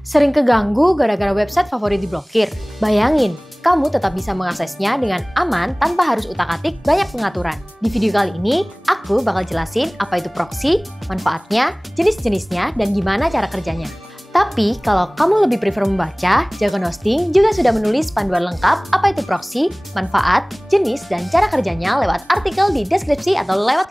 Sering keganggu gara-gara website favorit diblokir? Bayangin, kamu tetap bisa mengaksesnya dengan aman tanpa harus utak-atik banyak pengaturan. Di video kali ini, aku bakal jelasin apa itu proxy, manfaatnya, jenis-jenisnya, dan gimana cara kerjanya. Tapi kalau kamu lebih prefer membaca, Jargon Hosting juga sudah menulis panduan lengkap apa itu proxy, manfaat, jenis, dan cara kerjanya lewat artikel di deskripsi atau lewat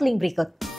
link berikut.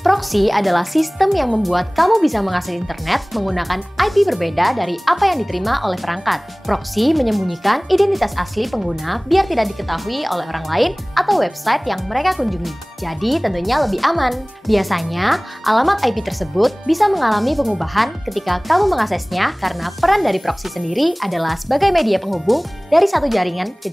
Proxy adalah sistem yang membuat kamu bisa mengakses internet menggunakan IP berbeda dari apa yang diterima oleh perangkat. Proxy menyembunyikan identitas asli pengguna biar tidak diketahui oleh orang lain atau website yang mereka kunjungi. Jadi tentunya lebih aman. Biasanya, alamat IP tersebut bisa mengalami pengubahan ketika kamu mengaksesnya karena peran dari proxy sendiri adalah sebagai media penghubung dari satu jaringan ke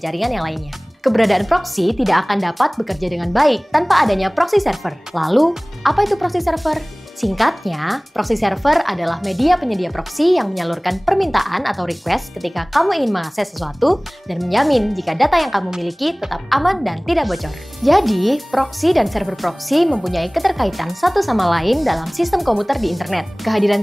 jaringan yang lainnya keberadaan proxy tidak akan dapat bekerja dengan baik tanpa adanya proxy server. Lalu, apa itu proxy server? Singkatnya, proxy server adalah media penyedia proxy yang menyalurkan permintaan atau request ketika kamu ingin mengakses sesuatu dan menjamin jika data yang kamu miliki tetap aman dan tidak bocor. Jadi, proxy dan server proxy mempunyai keterkaitan satu sama lain dalam sistem komputer di internet. Kehadiran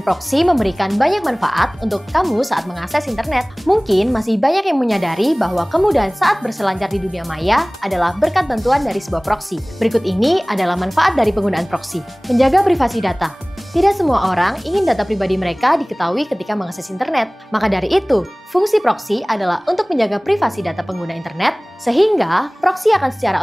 proxy memberikan banyak manfaat untuk kamu saat mengakses internet. Mungkin masih banyak yang menyadari bahwa kemudahan saat berselancar di dunia maya adalah berkat bantuan dari sebuah proxy. Berikut ini adalah manfaat dari penggunaan proxy. Menjaga privasi data tidak semua orang ingin data pribadi mereka diketahui ketika mengakses internet. Maka dari itu, fungsi proxy adalah untuk menjaga privasi data pengguna internet, sehingga proxy akan secara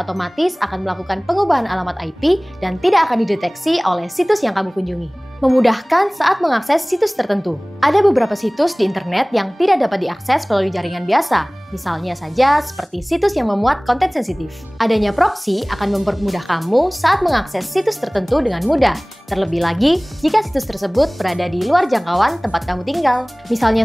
otomatis akan melakukan pengubahan alamat IP dan tidak akan dideteksi oleh situs yang kamu kunjungi memudahkan saat mengakses situs tertentu. Ada beberapa situs di internet yang tidak dapat diakses melalui jaringan biasa, misalnya saja seperti situs yang memuat konten sensitif. Adanya proxy akan mempermudah kamu saat mengakses situs tertentu dengan mudah, terlebih lagi jika situs tersebut berada di luar jangkauan tempat kamu tinggal. Misalnya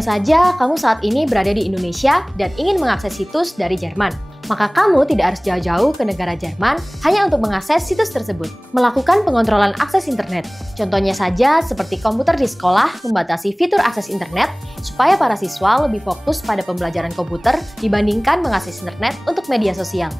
saja kamu saat ini berada di Indonesia dan ingin mengakses situs dari Jerman maka kamu tidak harus jauh-jauh ke negara Jerman hanya untuk mengakses situs tersebut. Melakukan pengontrolan akses internet. Contohnya saja seperti komputer di sekolah membatasi fitur akses internet supaya para siswa lebih fokus pada pembelajaran komputer dibandingkan mengakses internet untuk media sosial.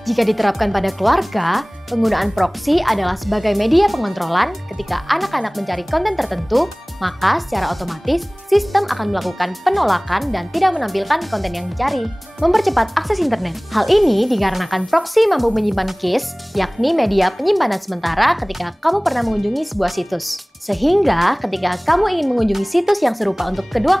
Jika diterapkan pada keluarga, penggunaan proxy adalah sebagai media pengontrolan ketika anak-anak mencari konten tertentu, maka secara otomatis sistem akan melakukan penolakan dan tidak menampilkan konten yang dicari. Mempercepat akses internet. Hal ini dikarenakan proxy mampu menyimpan case, yakni media penyimpanan sementara ketika kamu pernah mengunjungi sebuah situs. Sehingga ketika kamu ingin mengunjungi situs yang serupa untuk kedua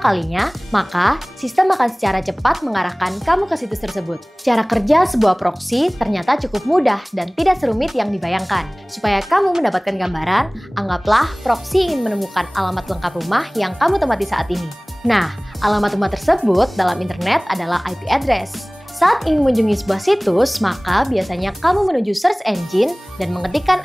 kalinya, maka sistem akan secara cepat mengarahkan kamu ke situs tersebut. Cara kerja sebuah proxy ternyata cukup mudah dan tidak serumit yang dibayangkan. Supaya kamu mendapatkan gambaran, anggaplah proxy ingin menemukan alamat lengkap rumah yang kamu tempati saat ini. Nah, alamat rumah tersebut dalam internet adalah IP address. Saat ingin mengunjungi sebuah situs, maka biasanya kamu menuju search engine dan mengetikkan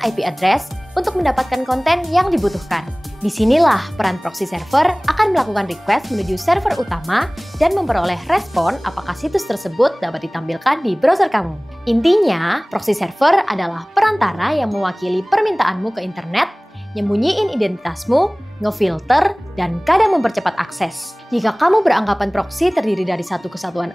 IP address untuk mendapatkan konten yang dibutuhkan. Di sinilah peran proxy server akan melakukan request menuju server utama dan memperoleh respon apakah situs tersebut dapat ditampilkan di browser kamu. Intinya, proxy server adalah perantara yang mewakili permintaanmu ke internet nyembunyiin identitasmu, ngefilter, dan kadang mempercepat akses. Jika kamu beranggapan proxy terdiri dari satu kesatuan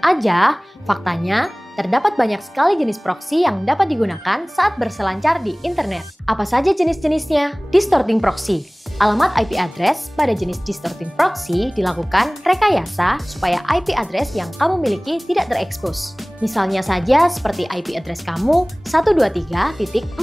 aja, faktanya terdapat banyak sekali jenis proxy yang dapat digunakan saat berselancar di internet. Apa saja jenis-jenisnya? Distorting proxy Alamat IP address pada jenis distorting proxy dilakukan rekayasa supaya IP address yang kamu miliki tidak terekspos. Misalnya saja seperti IP address kamu 123.456,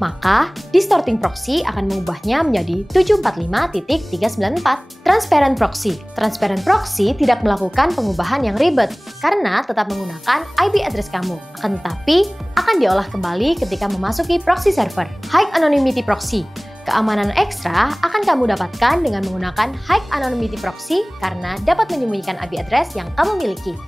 maka distorting proxy akan mengubahnya menjadi 745.394. Transparent proxy. Transparent proxy tidak melakukan pengubahan yang ribet karena tetap menggunakan IP address kamu, akan tetapi akan diolah kembali ketika memasuki proxy server. High anonymity proxy Keamanan ekstra akan kamu dapatkan dengan menggunakan High Anonymity Proxy karena dapat menyembunyikan IP address yang kamu miliki.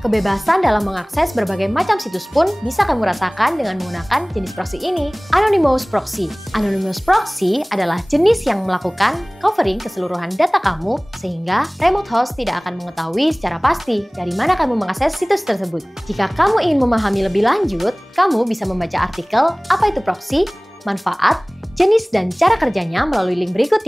Kebebasan dalam mengakses berbagai macam situs pun bisa kamu rasakan dengan menggunakan jenis proxy ini. Anonymous Proxy Anonymous Proxy adalah jenis yang melakukan covering keseluruhan data kamu sehingga remote host tidak akan mengetahui secara pasti dari mana kamu mengakses situs tersebut. Jika kamu ingin memahami lebih lanjut, kamu bisa membaca artikel apa itu proxy, manfaat, jenis dan cara kerjanya melalui link berikut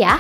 ya.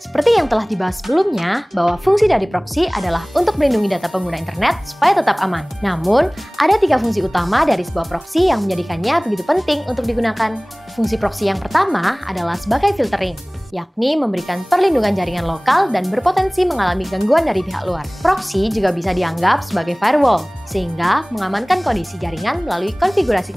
Seperti yang telah dibahas sebelumnya, bahwa fungsi dari proxy adalah untuk melindungi data pengguna internet supaya tetap aman. Namun, ada tiga fungsi utama dari sebuah proxy yang menjadikannya begitu penting untuk digunakan. Fungsi proxy yang pertama adalah sebagai filtering, yakni memberikan perlindungan jaringan lokal dan berpotensi mengalami gangguan dari pihak luar. Proxy juga bisa dianggap sebagai firewall, sehingga mengamankan kondisi jaringan melalui konfigurasi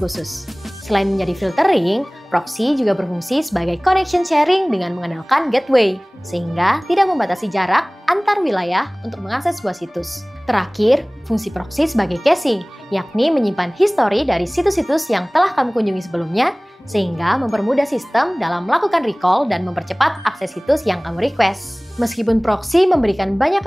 khusus. Selain menjadi filtering, proxy juga berfungsi sebagai connection sharing dengan mengandalkan gateway, sehingga tidak membatasi jarak antar wilayah untuk mengakses sebuah situs. Terakhir, fungsi proxy sebagai caching, yakni menyimpan histori dari situs-situs yang telah kamu kunjungi sebelumnya, sehingga mempermudah sistem dalam melakukan recall dan mempercepat akses situs yang kamu request. Meskipun proxy memberikan banyak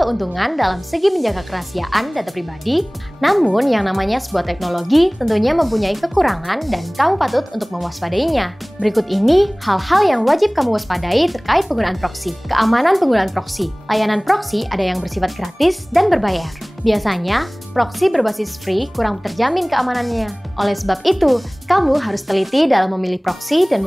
keuntungan dalam segi menjaga kerahasiaan data pribadi, namun yang namanya sebuah teknologi tentunya mempunyai kekurangan dan kamu patut untuk mewaspadainya. Berikut ini hal-hal yang wajib kamu waspadai terkait penggunaan proxy. Keamanan penggunaan proxy. Layanan proxy ada yang bersifat gratis dan berbayar. Biasanya, proxy berbasis free kurang terjamin keamanannya. Oleh sebab itu, kamu harus teliti dalam memilih proxy dan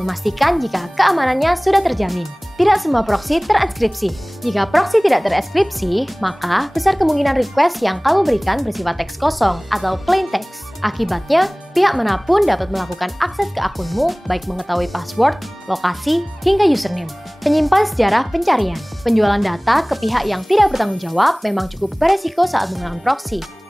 memastikan jika keamanannya sudah terjamin. Tidak semua proxy terinskripsi. Jika proxy tidak terinskripsi, maka besar kemungkinan request yang kamu berikan bersifat teks kosong atau plain text. Akibatnya, pihak mana pun dapat melakukan akses ke akunmu baik mengetahui password, lokasi, hingga username. Penyimpan sejarah pencarian. Penjualan data ke pihak yang tidak bertanggung jawab memang cukup beresiko saat menggunakan proxy.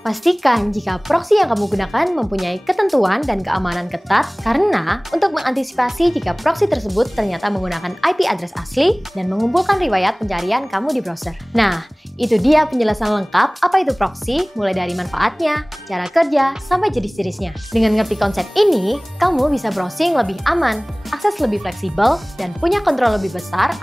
Pastikan jika proxy yang kamu gunakan mempunyai ketentuan dan keamanan ketat karena untuk mengantisipasi jika proxy tersebut ternyata menggunakan IP address asli dan mengumpulkan riwayat pencarian kamu di browser. Nah, itu dia penjelasan lengkap apa itu proxy mulai dari manfaatnya, cara kerja, sampai jenis-jenisnya. Dengan ngerti konsep ini, kamu bisa browsing lebih aman, akses lebih fleksibel, dan punya kontrol lebih besar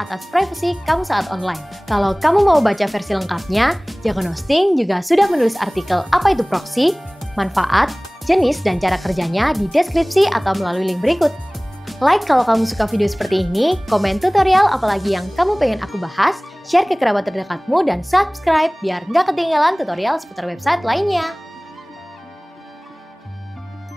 atas privasi kamu saat online. Kalau kamu mau baca versi lengkapnya, Jagon Hosting juga sudah menulis artikel apa itu proxy, manfaat, jenis dan cara kerjanya di deskripsi atau melalui link berikut. Like kalau kamu suka video seperti ini, komen tutorial apalagi yang kamu pengen aku bahas, share ke kerabat terdekatmu, dan subscribe biar nggak ketinggalan tutorial seputar website lainnya.